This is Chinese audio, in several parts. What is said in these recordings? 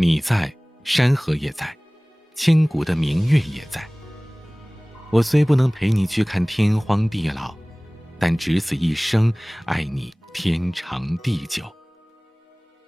你在，山河也在，千古的明月也在。我虽不能陪你去看天荒地老，但只此一生，爱你天长地久。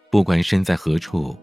不管身在何处，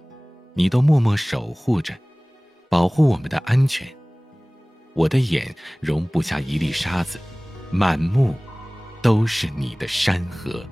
你都默默守护着，保护我们的安全。我的眼容不下一粒沙子，满目都是你的山河。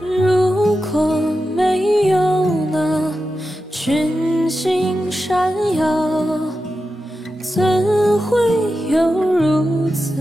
如果怎会有如此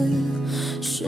绚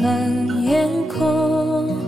烂夜空？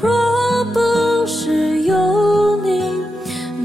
若不是有你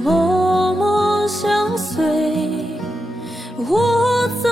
默默相随，我早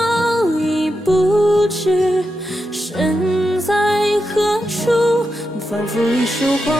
已不知身在何处。仿佛一束光，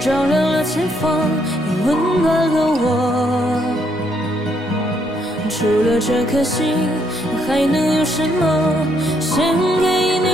照亮了前方，也温暖了我。除了这颗心，还能有什么献给你？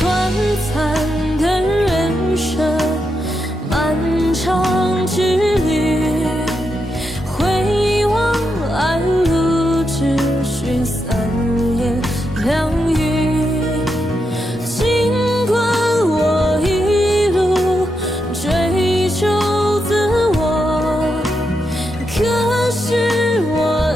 短暂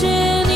谢你，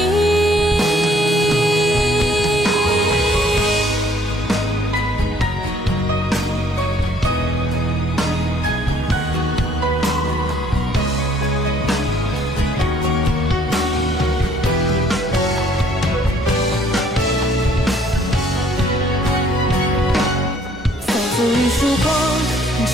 仿佛一束光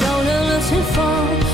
照亮了前方。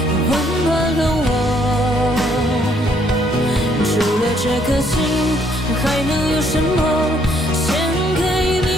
颗心还能有什么献给你？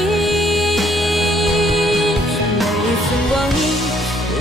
每一寸光阴，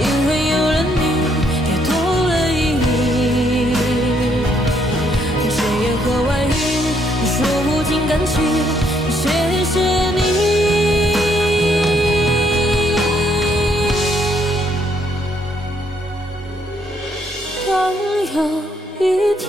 因为有了你，也多了意义。千言和万语，说不尽感情，谢谢你。当有一天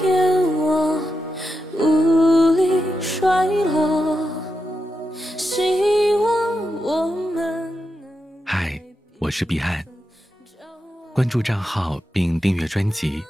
我是彼岸。关注账号并订阅专辑，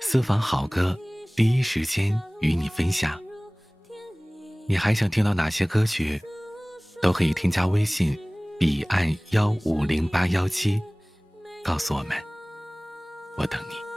私房好歌第一时间与你分享。你还想听到哪些歌曲？都可以添加微信彼岸幺五零八幺七，告诉我们，我等你。